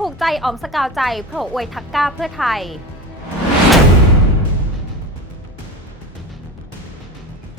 ถูกใจออมสกาวใจโผล่อวยทักก้าเพื่อไทย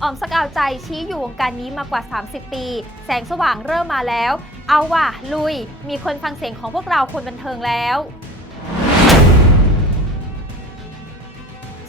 ออมสกาวใจชี้อยู่วงการนี้มากว่า 30 ปี แสงสว่างเริ่มมาแล้ว เอาว่ะ ลุย มีคนฟังเสียงของพวกเราคนบันเทิงแล้ว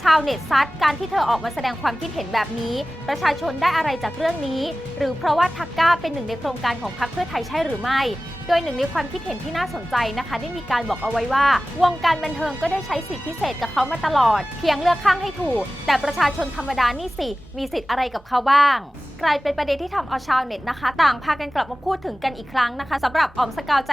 ชาวเน็ตซัดการที่เธอออกมาแสดงความคิดเห็นแบบนี้ ประชาชนได้อะไรจากเรื่องนี้ หรือเพราะว่าทักก้าเป็นหนึ่งในโครงการของพรรคเพื่อไทยใช่หรือไม่ โดยหนึ่งในความคิดเห็นที่น่าสนใจนะคะ ได้มีการบอกเอาไว้ว่า วงการบันเทิงก็ได้ใช้สิทธิพิเศษกับเขามาตลอด เพียงเลือกข้างให้ถูก แต่ประชาชนธรรมดานี่สิมีสิทธิ์อะไรกับเขาบ้างกลายเป็นประเด็นที่ทำเอาชาวเน็ตนะคะ ต่างพากันกลับมาพูดถึงกันอีกครั้งนะคะสำหรับอ๋อมสกาวใจ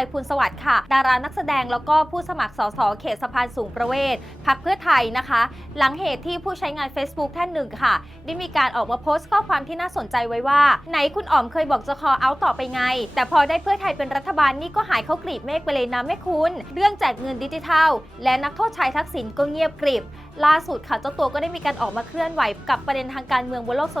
พูนสวัสดิ์ค่ะ ดารานักแสดงแล้วก็ผู้สมัครสสเขตสะพานสูงประเวศพักเพื่อไทยนะคะ หลังเหตุที่ผู้ใช้งาน Facebook ท่านหนึ่งค่ะ ได้มีการออกมาโพสต์ข้อความที่น่าสนใจไว้ว่า ไหนคุณอ๋อมเคยบอกจะคอเอาต่อไปไง แต่พอได้เพื่อไทยเป็นรัฐบาลนี่ก็หายเข้ากรีบเมฆไปเลยนะแม่คุณ เรื่องแจกเงินดิจิทัล และนักโทษชายทักษิณก็เงียบกริบ ล่าสุดค่ะเจ้าตัวก็ได้มีการออกมาเคลื่อนไหวกับประเด็นทางการเมืองบนโลกโซ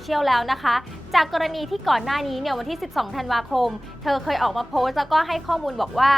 เชียลแล้วนะคะ จากกรณีที่ก่อนหน้านี้เนี่ยวันที่ 12 ธันวาคม เธอเคยออกมาโพสต์แล้วก็ให้ข้อมูลบอกว่า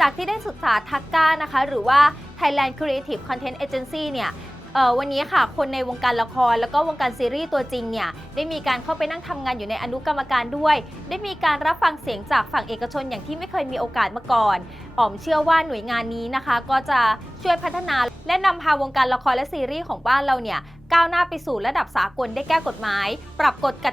จากที่ได้ศึกษาทักก้านะคะ หรือว่า Thailand Creative Content Agency เนี่ย เอ่อวันนี้ค่ะ คนในวงการละครแล้วก็วงการซีรีส์ตัวจริงเนี่ยได้มีการเข้าไปนั่งทำงานอยู่ในอนุกรรมการด้วย ได้มีการรับฟังเสียงจากฝั่งเอกชนอย่างที่ไม่เคยมีโอกาสมาก่อนอ๋อมเชื่อว่าหน่วยงานนี้นะคะ ก็จะช่วยพัฒนาและนำพาวงการละครและซีรีส์ของบ้านเราเนี่ยก้าวหน้าไปสู่ระดับสากลได้แก้กฎหมาย ปรับกฎก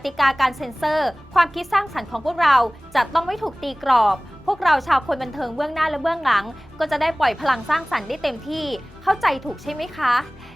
ติกาการเซ็นเซอร์ ความคิดสร้างสรรค์ของพวกเราจะต้องไม่ถูกตีกรอบ พวกเราชาวคนบันเทิงเบื้องหน้าและเบื้องหลัง ก็จะได้ปล่อยพลังสร้างสรรค์ได้เต็มที่ เข้าใจถูกใช่ไหมคะ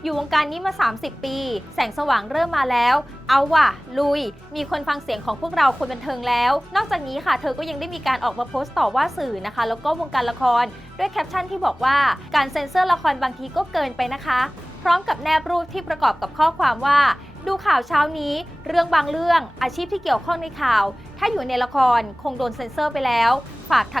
อยู่วงการนี้มา 30 ปี แสงสว่างเริ่มมาแล้ว เอาว่ะ ลุย มีคนฟังเสียงของพวกเราคนบันเทิงแล้ว นอกจากนี้ค่ะ เธอก็ยังได้มีการออกมาโพสต์ต่อว่าสื่อนะคะ แล้วก็วงการละคร ด้วยแคปชั่นที่บอกว่าการเซ็นเซอร์ละครบางทีก็เกินไปนะคะ พร้อมกับแนบรูปที่ประกอบกับข้อความว่า ดูข่าวเช้านี้ เรื่องบางเรื่องอาชีพที่เกี่ยวข้องในข่าว ถ้าอยู่ในละครคงโดนเซ็นเซอร์ไปแล้ว ฝากทั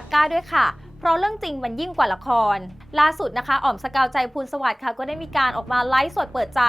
กก้าด้วยค่ะเพราะเรื่องจริงมันยิ่งกว่าละคร ล่าสุดนะคะอ๋อมสกาวใจพูนสวัสดิ์ค่ะก็ได้มีการออกมาไลฟ์สดเปิดใจ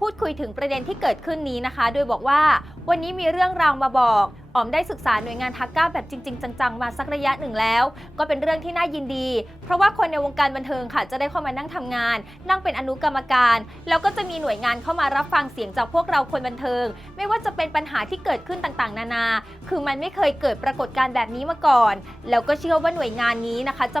พูดคุยถึงประเด็นที่เกิดขึ้นนี้นะคะ โดยบอกว่า วันนี้มีเรื่องราวมาบอก ออมได้ศึกษาหน่วยงานทักก้าแบบจริง ๆ จังๆ มาสักระยะหนึ่งแล้ว ก็เป็นเรื่องที่น่ายินดี เพราะว่าคนในวงการบันเทิงค่ะ จะได้เข้ามานั่งทำงาน นั่งเป็นอนุกรรมการ แล้วก็จะมีหน่วยงานเข้ามารับฟังเสียงจากพวกเราคนบันเทิง ไม่ว่าจะเป็นปัญหาที่เกิดขึ้นต่างๆ นานา คือมันไม่เคยเกิดปรากฏการณ์แบบนี้มาก่อน แล้วก็เชื่อว่าหน่วยงานนี้นะคะ จะ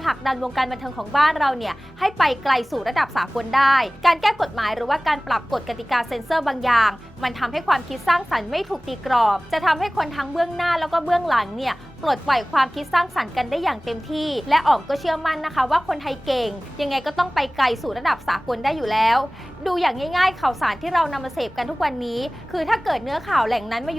ผลักดันวงการบันเทิงของบ้านเราเนี่ยให้ไปไกลสู่ระดับสากลได้ การแก้กฎหมายหรือว่าการปรับกฎกติกาเซ็นเซอร์บางอย่าง มันทำให้ความคิดสร้างสรรค์ไม่ถูกตีกรอบ จะทำให้คนทั้งเบื้องหน้าแล้วก็เบื้องหลังเนี่ยปลดปล่อยความคิดสร้างสรรค์กันได้อย่างเต็มที่ และออมก็เชื่อมั่นนะคะ ว่าคนไทยเก่ง ยังไงก็ต้องไปไกลสู่ระดับสากลได้อยู่แล้ว ดูอย่างง่าย ๆ ข่าวสารที่เรานำมาเสพกันทุกวันนี้ คือถ้าเกิดเนื้อข่าวแหล่งนั้นมาอ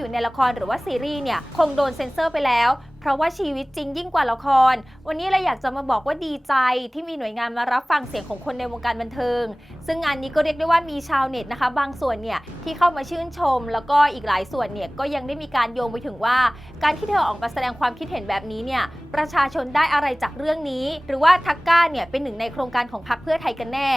ยู่ในละครหรือว่าซีรีส์เนี่ยคงโดนเซ็นเซอร์ไปแล้ว เพราะว่าชีวิตจริงยิ่งกว่าละคร วันนี้เราอยากจะมาบอกว่าดีใจที่มีหน่วยงานมารับฟังเสียงของคนในวงการบันเทิง ซึ่งงานนี้ก็เรียกได้ว่ามีชาวเน็ตนะคะ บางส่วนเนี่ยที่เข้ามาชื่นชม แล้วก็อีกหลายส่วนเนี่ยก็ยังได้มีการโยงไปถึงว่า การที่เธอออกมาแสดงความคิดเห็นแบบนี้เนี่ยประชาชนได้อะไรจากเรื่องนี้ หรือว่าทักก้าเนี่ยเป็นหนึ่งในโครงการของพรรคเพื่อไทยกันแน่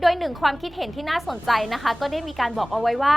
โดยหนึ่งความคิดเห็นที่น่าสนใจนะคะ ก็ได้มีการบอกเอาไว้ว่า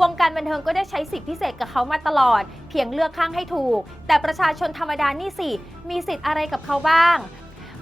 วงการบันเทิงก็ได้ใช้สิทธิพิเศษกับเขามาตลอดเพียงเลือกข้างให้ถูก แต่ประชาชนธรรมดานี่สิ มีสิทธิ์อะไรกับเขาบ้าง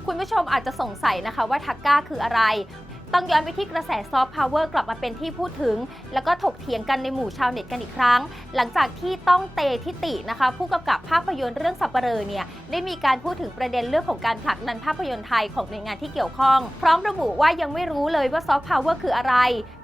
คุณผู้ชมอาจจะสงสัยนะคะว่าทักก้าคืออะไร ต้องย้อนไปที่กระแสซอฟต์พาวเวอร์กลับมาเป็นที่พูดถึง แล้วก็ถกเถียงกันในหมู่ชาวเน็ตกันอีกครั้ง หลังจากที่ต้องเตทิตินะคะ ผู้กำกับภาพยนตร์เรื่องสัปเหร่อเนี่ยได้มีการพูดถึงประเด็นเรื่องของการผลักดันภาพยนตร์ไทยของหน่วยงานที่เกี่ยวข้อง พร้อมระบุว่ายังไม่รู้เลยว่าซอฟต์พาวเวอร์คืออะไร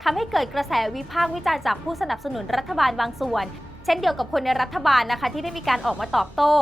ทำให้เกิดกระแสวิพากษ์วิจารณ์จากผู้สนับสนุนรัฐบาลบางส่วน เช่นเดียวกับคนในรัฐบาลนะคะ ที่ได้มีการออกมาตอบโต้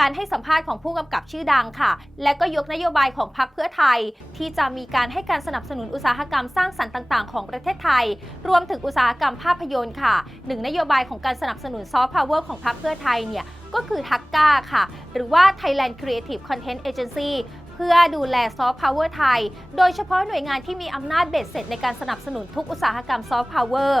การให้สัมภาษณ์ของผู้กำกับชื่อดังค่ะ และก็ยกนโยบายของพรรคเพื่อไทย ที่จะมีการให้การสนับสนุนอุตสาหกรรมสร้างสรรค์ต่าง ๆ ของประเทศไทย รวมถึงอุตสาหกรรมภาพยนตร์ค่ะหนึ่งนโยบายของการสนับสนุนซอฟต์พาวเวอร์ของพรรคเพื่อไทยเนี่ยก็คือทักก้าค่ะ หรือว่า Thailand Creative Content Agency เพื่อดูแลซอฟต์พาวเวอร์ไทย โดยเฉพาะหน่วยงานที่มีอำนาจเบ็ดเสร็จในการสนับสนุนทุกอุตสาหกรรมซอฟต์พาวเวอร์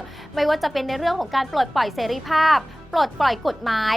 ไม่ว่าจะเป็นในเรื่องของการปลดปล่อยเสรีภาพ ปลดปล่อยกฎหมาย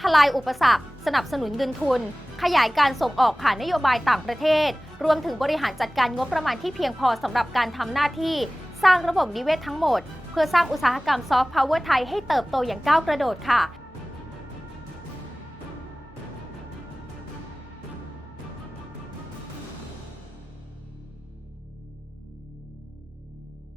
ทลายอุปสรรค สนับสนุนเงินทุน ขยายการส่งออกผ่านนโยบายต่างประเทศ รวมถึงบริหารจัดการงบประมาณที่เพียงพอสำหรับการทำหน้าที่ สร้างระบบนิเวศทั้งหมด เพื่อสร้างอุตสาหกรรมซอฟต์พาวเวอร์ไทยให้เติบโตอย่างก้าวกระโดดค่ะ